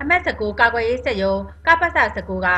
အမတ်19ကာကွယ်ရေးစက်ရုံကပ္ပစ19က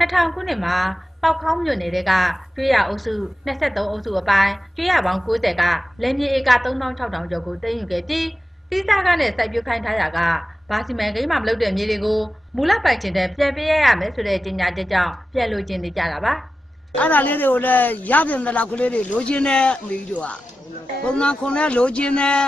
2000ခုနှစ်မှာပေါက်ခေါင်းမြို့နယ်တွေကကျွေးရအုပ်စု23အုပ်စုအပိုင်းကျွေးရပေါင်း90ကလယ်မြေဧက3600ကျော်ကိုတင်ယူခဲ့ပြီးတိစားကနဲ့စိုက်ပျိုးခိုင်းထားရကဘာစီမံကိန်းမှမလုပ်တဲ့မြေတွေကိုမူလပိုင်ခြင်းတဲ့ပြန်ပေးရရမယ်ဆိုတဲ့ကြေညာချက်ကြောင့်ပြန်လို့ကျင်းနေကြတာပါအဲ့ဒါလေးတွေကိုလည်းရတဲ့တလောက်ကလေးတွေလိုချင်တဲ့အမေကြီးတို့ကပုံမှန်ခွန်လည်းလိုချင်တယ်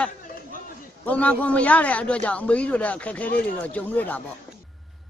ပုံမှန်ခွန်မရတဲ့အတွက်ကြောင့်အမေကြီးတို့လည်းအခက်အခဲလေးတွေတော့ကြုံတွေ့တာပေါ့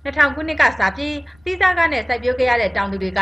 2000ခုနှစ်ကစပြီးတိစားကနဲ့စိုက်ပျိုးခဲ့ရတဲ့တောင်သူတွေက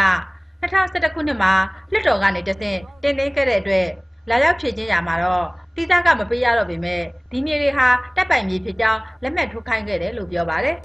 2011ခုနှစ်မှာလွှတ်တော်ကနေတဆင့်တင်သိမ်းခဲ့တဲ့အတွက်လာရောက်ဖြည့်ချင်းရမှာတော့တိစားကမပေးရတော့ပေမဲ့ဒီမြေတွေဟာတပ်ပိုင်မြေဖြစ်ကြောင်းလက်မှတ်ထိုးခိုင်းခဲ့တယ်လို့ပြောပါတယ်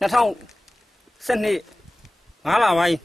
2012 5လပိုင်း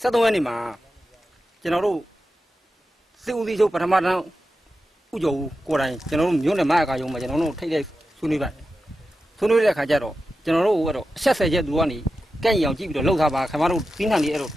73ရက်နေ့မှာကျွန်တော်တို့စစ်ဦးစီးချုပ်ပထမတန်း ဥကြိုကိုယ်တိုင်ကျွန်တော်တို့မြို့နယ်မအကာယုံမှာကျွန်တော်တို့ထိတ်တဲ့ဆွေးနွေးပါတယ်ဆွေးနွေးတဲ့အခါကျတော့ကျွန်တော်တို့အဲ့တော့အဆက်ဆက်ချက်သူကနေကန့်ရီအောင်ကြည့်ပြီးတော့လှုပ်ထားပါခင်ဗျားတို့တင်းထန်နေအဲ့တော့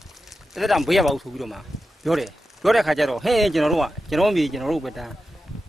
တသက်တာမပေးရပါဘူးဆိုပြီးတော့မှပြောတယ်ပြောတဲ့အခါကျတော့ဟဲ့ကျွန်တော်တို့ကကျွန်တော်မြေကျွန်တော်တို့ပဲတန်း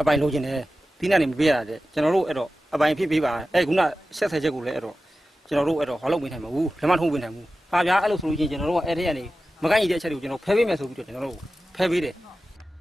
အပိုင်လိုချင်တယ်တင်းထန်နေမပေးရတဲ့ကျွန်တော်တို့အဲ့တော့အပိုင်ဖြစ်ပေးပါအဲ့ခုနဆက်ဆက်ချက်ကိုလည်းအဲ့တော့ကျွန်တော်တို့အဲ့တော့ဟောလုပ်ပေးနိုင်မှာဘူးလက်မထုံးပေးနိုင်ဘူး။ဟာဗျာအဲ့လိုဆိုလို့ရှိရင်ကျွန်တော်တို့ကအဲ့ထက်ကနေမကိုင်းရတဲ့အချက်တွေကိုကျွန်တော်ဖဲပေးမယ်ဆိုပြီးတော့ကျွန်တော်တို့ဖဲပေးတယ်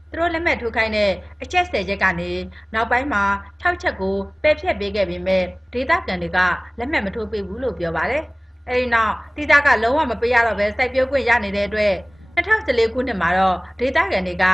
သူတို့လက်မှတ်ထိုးခိုင်းတဲ့အချက်၁၀ချက်ကနေနောက်ပိုင်းမှာ6ချက်ကိုပယ်ဖျက်ပေးခဲ့ပေမဲ့ဒေတာကန်တွေကလက်မှတ်မထိုးပေးဘူးလို့ပြောပါတယ်။အဲဒီနောက်ဒေတာကလုံးဝမပေးရတော့ပဲစိုက်ပျိုးခွင့်ရနေတဲ့အတွက်2014ခုနှစ်မှာတော့ဒေတာကန်တွေက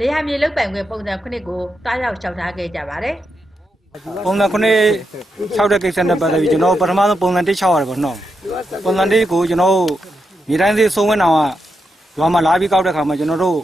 လေယာမြေလုတ်ပိုင်ခွင့်ပုံစံခုနှစ်ကိုတားရောက်လျှောက်ထားခဲ့ကြပါတယ်။ပုံစံခုနှစ်6တဲ့ကိစ္စနဲ့ပတ်သက်ပြီးကျွန်တော်ပထမဆုံးပုံစံတစ်6ရတယ်ပေါ့နော်ပုံစံတစ်ကိုကျွန်တော်မြေတိုင်းသေးဆုံးဝင်အောင်ကရွာမှာလာပြီးကောက်တဲ့ခါမှာကျွန်တော်တို့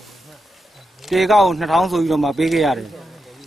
တေကောက်2000ဆိုပြီးတော့မှပေးခဲ့ရတယ်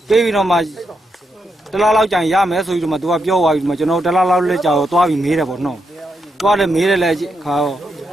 ပေးပြီးတော့မှတလားလောက်ကြံရမယ်ဆိုပြီးတော့မှသူကပြောသွားပြီးတော့မှကျွန်တော်တလားလောက်လက်ကြော်သွားပြီးမေးတယ်ပေါ့နော်သွားတယ်မေးတယ်လေခါ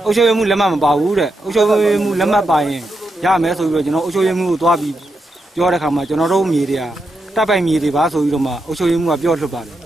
အုပ်ချုပ်ရမှုလက်မှတ်မပါဘူးတဲ့အုပ်ချုပ်ရမှုလက်မှတ်ပါရင်ရမယ်ဆိုပြီးတော့ကျွန်တော်အုပ်ချုပ်ရမှုကိုသွားပြီးပြောတဲ့ခါမှာကျွန်တော်တို့မြေတွေကတပ်ပိုင်မြေတွေပါဆိုပြီးတော့မှအုပ်ချုပ်ရမှုကပြောထွက်ပါတယ်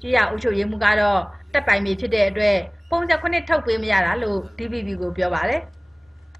ကြည်ရအုပ်ချုပ်ရေးမှုကတော့တက်ပိုင်မြေဖြစ်တဲ့အတွက်ပုံစံခုနှစ်ထုတ်ပေးမရတာလို့ DPP ကိုပြောပါတယ်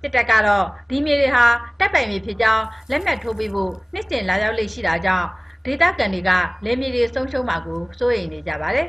စစ်တပ်ကတော့ဒီမြေတွေဟာတက်ပိုင်မြေဖြစ်ကြောင်းလက်မှတ်ထိုးပေးဖို့နှစ်စဉ်လာရောက်လေ့ရှိတာကြောင့်ဒေသခံတွေကလယ်မြေတွေဆုံးရှုံးမှာကိုစိုးရိမ်နေကြပါတယ်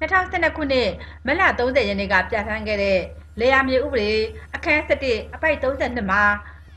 2012ခုနှစ်မလ30ရက်နေ့ကပြဋ္ဌာန်းခဲ့တဲ့လေယာမြေဥပဒေအခန်း7အပိုက်32မှာ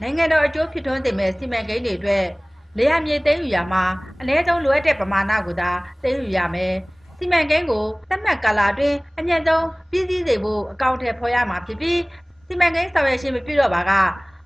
နိုင်ငံတော်အကျိုးဖြစ်ထွန်းစေမဲ့စီမံကိန်းတွေအတွက်လေယာမြေသိမ်းယူရမှာအ ਨੇ ဆုံးလိုအပ်တဲ့ပမာဏကိုသာသိမ်းယူရမယ်စီမံကိန်းကိုသတ်မှတ်ကာလအတွင်းအမြင့်ဆုံးပြည်စည်းစေဖို့အကောင့်ထဲဖော်ရမှာဖြစ်ပြီး စီမံကိန်းဆောင်ရွက်ခြင်းမပြုတော့ပါက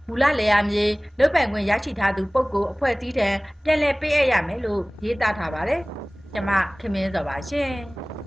မူလလေယာမြေလုတ်ပိုင်ခွင့်ရရှိထားသူပုဂ္ဂိုလ်အဖွဲ့အစည်းထံပြန်လည်ပေးအပ်ရမယ်လို့ရေးသားထားပါတယ်။ကျွန်မခင်မင်းစောပါရှင်။